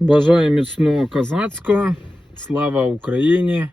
Бажаю міцного козацького. Слава Україні!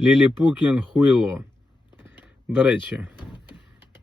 Ліліпукін Хуйло. До речі,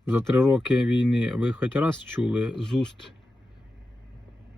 за три роки війни ви хоч раз чули з уст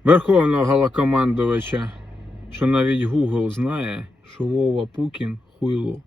Верховного Голокомандувача, що навіть Google знає, що Вова Пукін хуйло.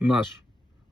Наш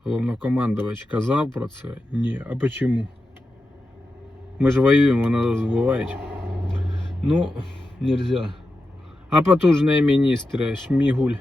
головнокомандувач казав про це? Ні. А почему? Ми ж воюємо, нас збивають. Ну, нельзя. А потужные министры, Шмигуль.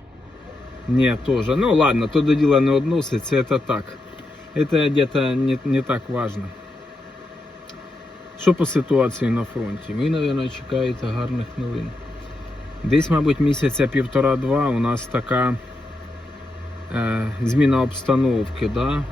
Не, тоже. Ну ладно, то до дела не относится, это так. Это где-то не, не так важно. Що по ситуації на фронті? Ви, мабуть, чекаєте гарних новин. Десь, мабуть, місяця півтора-два у нас така е, зміна обстановки, да?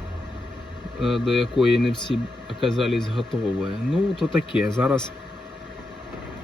е, до якої не всі оказались готові. Ну, то таке. Зараз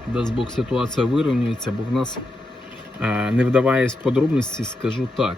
дасть Бог ситуація вирівнюється, бо в нас, е, не вдаваясь подробності, скажу так.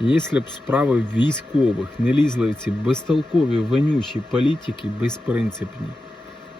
Якщо б справи військових не лізли в ці безтолкові, вонючі політики, безпринципні,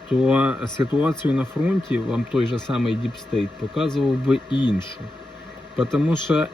то ситуацію на фронті вам той же самий Діпстейт показував би іншу. Тому що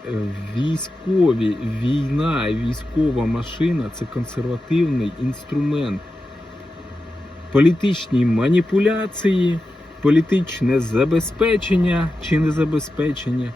військові, війна, військова машина це консервативний інструмент. Політичні маніпуляції, політичне забезпечення чи незабезпечення,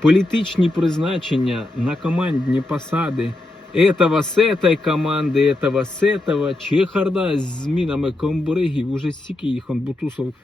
політичні призначення на командні посади этого з этой команди, этого з этого, чехарда з змінами комбригів, уже стільки їх он Бутусов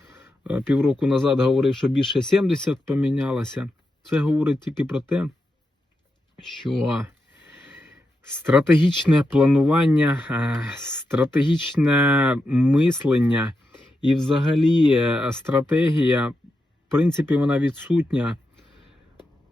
е, півроку назад говорив, що більше 70 помінялося. Це говорить тільки про те, що стратегічне планування, е, стратегічне мислення і взагалі е, стратегія, в принципі, вона відсутня.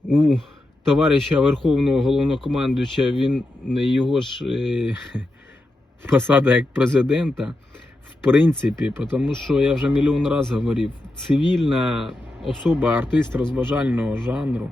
У товариша Верховного головнокомандуюча, він його ж е, посада як президента, в принципі, тому що я вже мільйон разів говорив, цивільна особа, артист розважального жанру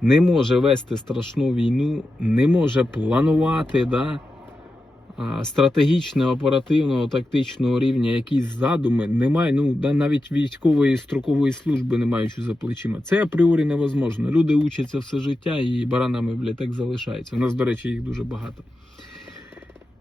не може вести страшну війну, не може планувати да, стратегічного, оперативного, тактичного рівня якісь задуми. Немає, ну навіть військової строкової служби не маючи за плечима. Це апріорі невозможно. Люди учаться все життя і баранами блядь, так залишаються. У нас, до речі, їх дуже багато.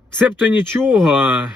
Себто нічого,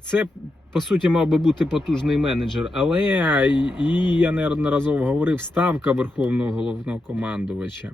це по суті мав би бути потужний менеджер, але і- я неодноразово говорив, ставка Верховного головнокомандувача.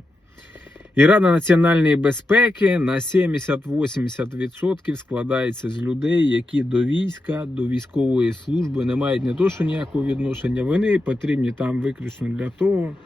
І Рада національної безпеки на 70-80% складається з людей, які до війська, до військової служби не мають не то, що ніякого відношення. Вони потрібні там виключно для того.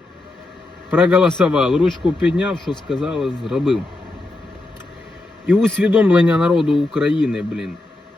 Проголосував, ручку підняв, що сказали, зробив. І усвідомлення народу України, блін,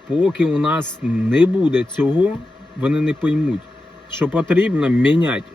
поки у нас не буде цього, вони не поймуть, що потрібно міняти.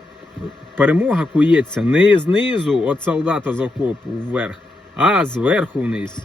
Перемога кується не знизу від солдата з окопу вверх, а зверху вниз.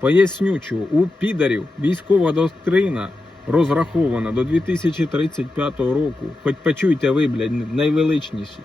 Поясню, чого у підарів військова доктрина розрахована до 2035 року. Хоч почуйте ви, блядь, найвеличніші.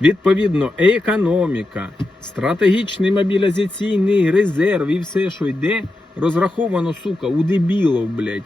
Відповідно, економіка, стратегічний мобілізаційний резерв і все, що йде, розраховано, сука, у дебілов, блядь,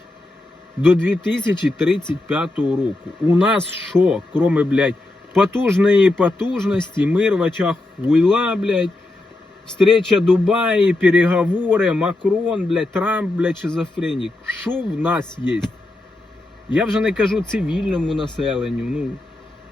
до 2035 року. У нас що, кроме, блядь, потужної потужності, мир в очах хуйла, блядь, встреча Дубаї, переговори, Макрон, блядь, Трамп, блядь, шизофренік. Що в нас є? Я вже не кажу цивільному населенню, ну,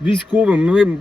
військовим, ми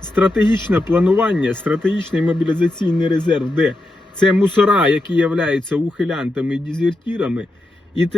стратегічне планування, стратегічний мобілізаційний резерв, де це мусора, які являються ухилянтами і дезертирами, і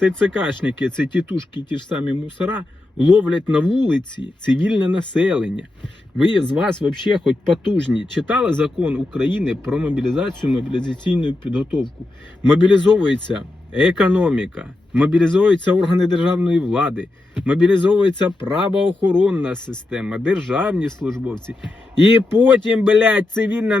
ТЦКшники, це тітушки, ті ж самі мусора, ловлять на вулиці цивільне населення. Ви з вас взагалі хоч потужні. Читали закон України про мобілізацію, мобілізаційну підготовку. Мобілізовується економіка, мобілізуються органи державної влади, мобілізовується правоохоронна система, державні службовці. І потім, блядь, цивільне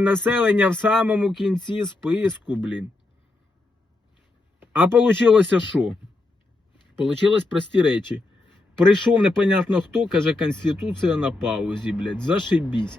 населення в самому кінці списку, блін. А получилося що? Получилось прості речі. Прийшов непонятно хто, каже, Конституція на паузі, блядь, зашибісь.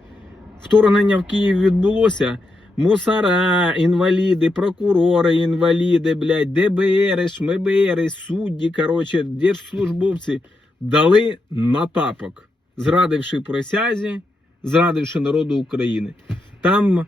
Вторгнення в Київ відбулося. Мусора, інваліди, прокурори, інваліди, блядь, ДБР, ШМБР, судді, короче, держслужбовці дали на тапок. зрадивши присязі, зрадивши народу України. Там е,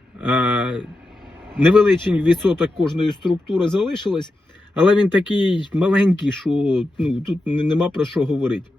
невеличкий відсоток кожної структури залишилось, але він такий маленький, що ну, тут нема про що говорити.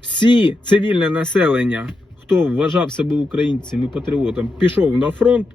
Всі цивільне населення, хто вважав себе українцем і патріотом, пішов на фронт,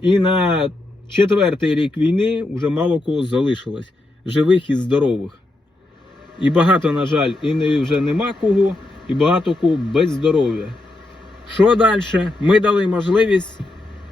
і на четвертий рік війни вже мало кого залишилось живих і здорових. І багато, на жаль, і не, вже нема кого, і багато кого без здоров'я. Що далі? Ми дали можливість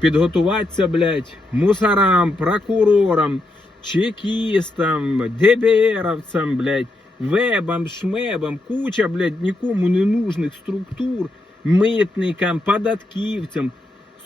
підготуватися, блядь, мусорам, прокурорам, чекістам, ДБРовцям, блядь, вебам, шмебам, куча, блядь, нікому не нужних структур, митникам, податківцям,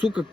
сука,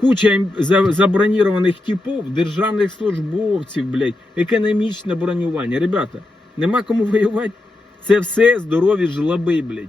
куча забронірованих типов, державних службовців, блядь, економічне бронювання. Ребята, нема кому воювати. Це все здорові жлоби, блядь.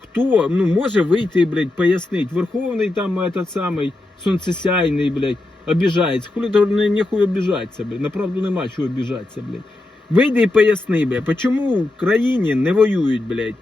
Хто ну, може вийти, блядь, пояснить? Верховний там этот самий сонцесяйний, блядь, обіжається. Хулі то не ніхуй обіжатися, блядь. Направду нема чого обіжатися, блядь. Вийди і поясни, блядь, чому в країні не воюють, блядь,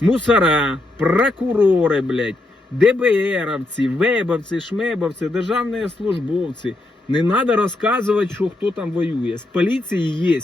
мусора, прокурори, блядь, ДБРовці, вебовці, шмебовці, державні службовці. Не треба розказувати, що хто там воює. З поліції є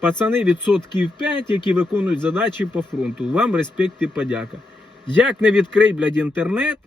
пацани відсотків 5, які виконують задачі по фронту. Вам респект і подяка. Як не відкрий, блядь, інтернет,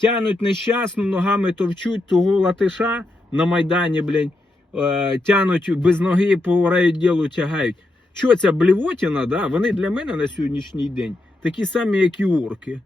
тянуть нещасно, ногами товчуть того латиша на Майдані, блядь, е, тянуть без ноги по райвідділу тягають. Що ця блівотіна, да, вони для мене на сьогоднішній день такі самі, як і орки.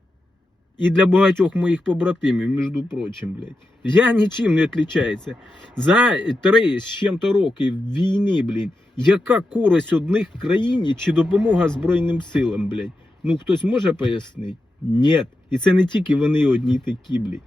І для багатьох моїх побратимів, між прочим, блядь. Я нічим не відрізняється. За три з чим-то років війни, блін, яка користь одних країні чи допомога Збройним силам, блядь? Ну хтось може пояснити? Ні. І це не тільки вони одні такі, блядь.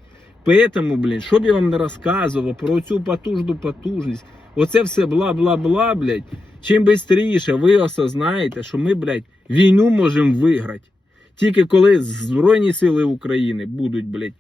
Поэтому, блін, щоб я вам не розказував про цю потужну потужність, оце все бла-бла-бла, блядь. Чим швидше ви осознаєте, що ми, блядь, війну можемо виграти. Тільки коли Збройні сили України будуть, блядь,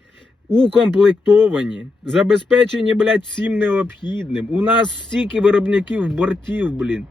укомплектовані, забезпечені, блядь, всім необхідним. У нас стільки виробників бортів, блін.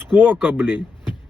Скока, блін.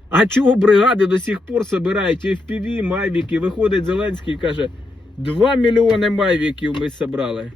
А чого бригади до сих пор собирають FPV, майвіки? Виходить Зеленський і каже: 2 мільйони майвіків ми зібрали.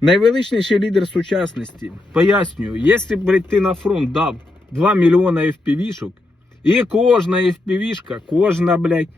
Найвеличніший лідер сучасності. Пояснюю, якщо б ти на фронт дав 2 мільйони FPV-шок, і кожна FPV-шка, кожна, блядь,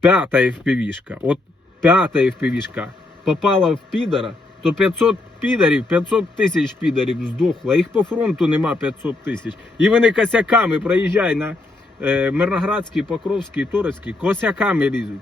п'ята FPV-шка, от п'ята FPV-шка попала в підара, то 500 підарів, 500 тисяч підарів здохло. Їх по фронту нема 500 тисяч. І вони косяками проїжджають на е, Мирноградський, Покровський, Торецький, косяками лізуть.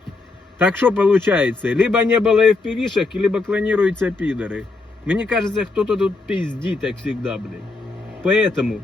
Так що виходить? Либо не було FPV-шок, либо клонируються підари. Мені кажеться, хто-то тут пиздить, як завжди, блядь. Поэтому,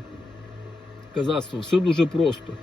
казацтво, все дуже просто.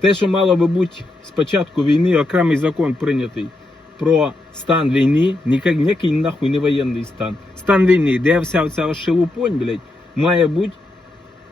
Те, що мало би бути з початку війни, окремий закон прийнятий про стан війни, ніяк- ніякий нахуй не воєнний стан. Стан війни, де вся ця шелупонь, блядь, має бути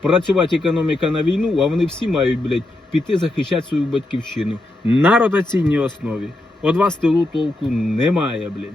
працювати економіка на війну, а вони всі мають, блядь, піти захищати свою батьківщину на ротаційній основі. От вас тилу толку немає, блядь.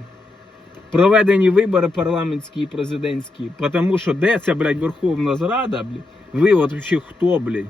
Проведені вибори парламентські і президентські, тому що де ця, блядь, Верховна Зрада, блядь, ви от взагалі хто, блядь?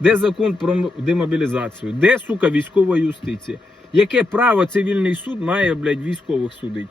Де закон про демобілізацію? Де, сука, військова юстиція? Яке право цивільний суд має, блядь, військових судити?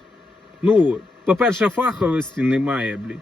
Ну, по-перше, фаховості немає, блядь.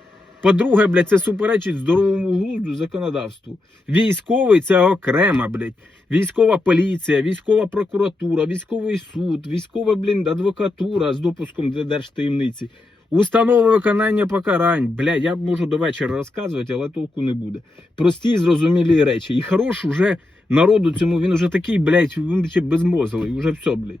По-друге, блядь, це суперечить здоровому глузду законодавству. Військовий це окрема, блядь. Військова поліція, військова прокуратура, військовий суд, військова, блін, адвокатура з допуском до держтаємниці. Установи виконання покарань. Блядь, я можу до вечора розказувати, але толку не буде. Прості і зрозумілі речі. І хорош уже народу цьому, він уже такий, блядь, безмозглий, уже все, блядь.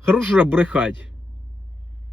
Хорош уже брехать.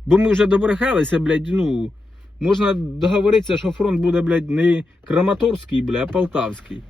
Бо ми вже добрехалися, блядь, ну. Можна договоритися, що фронт буде, блядь, не Краматорський, блядь, а Полтавський.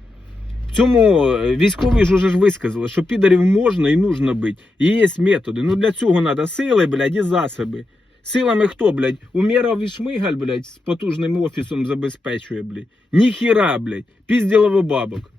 В цьому е, військові ж уже ж висказали, що підарів можна і нужно бити. І є методи. Ну для цього треба сили, блядь, і засоби. Силами хто, блядь? Умєров і Шмигаль, блядь, з потужним офісом забезпечує, блядь. Ніхіра, блядь. Пізділово бабок.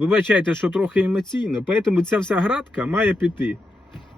Вибачайте, що трохи емоційно, поэтому ця вся градка має піти.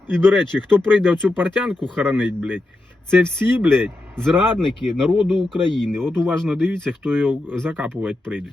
І, до речі, хто прийде в цю партянку хоронить, блядь, це всі, блядь, зрадники народу України. От уважно дивіться, хто його закапувати прийде.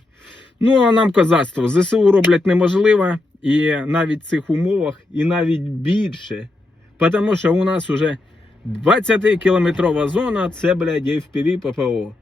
Ну, а нам козацтво. ЗСУ роблять неможливе, і навіть в цих умовах, і навіть більше, Тому що у нас уже 20-кілометрова зона, це, блядь, FPV ППО.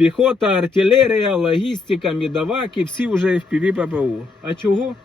Піхота, артилерія, логістика, мідаваки, всі вже FPV ППО. А чого?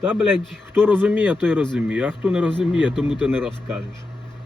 Та, блядь, хто розуміє, той розуміє, а хто не розуміє, тому ти не розкажеш.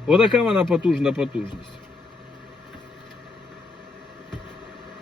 Отака вона потужна потужність.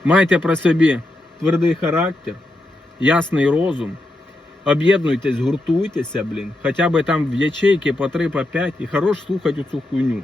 Майте при собі твердий характер, ясний розум. Об'єднуйтесь, гуртуйтеся, блін. Хоча б там в ячейки по 3, по 5 і хорош слухати цю хуйню.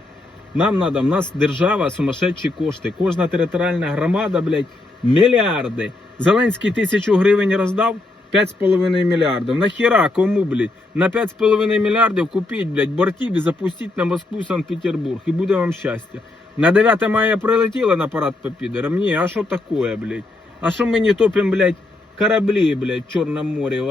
Нам надо, в нас держава, сумасшедші кошти. Кожна територіальна громада, блядь, мільярди. Зеленський тисячу гривень роздав 5,5 мільярдів. Нахіра кому, блядь? На 5,5 мільярдів купіть, блядь, бортів і запустіть на Москву Санкт-Петербург. І буде вам щастя. На 9 мая прилетіли на парад по підерам? Ні, а що таке, блядь? А що ми не топимо, блядь, кораблі, блядь, в Чорному морі, в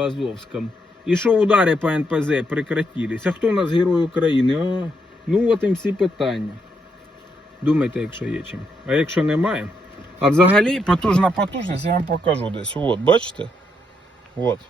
Азовському? І що удари по НПЗ прекратились? А хто у нас герой України? А? Ну от і всі питання. Думайте, якщо є чим. А якщо немає. А взагалі потужна потужність я вам покажу десь. От, бачите? От.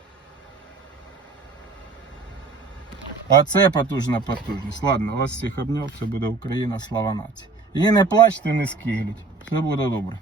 А це потужна потужність. Ладно, вас всіх обняв, це буде Україна, слава нації. І не плачте, не скигліть. Все буде добре.